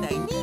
Needed.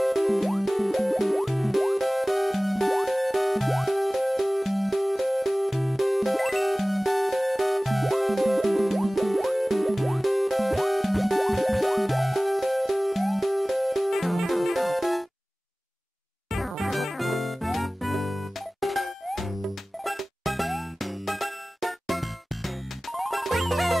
Let's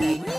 Woohoo!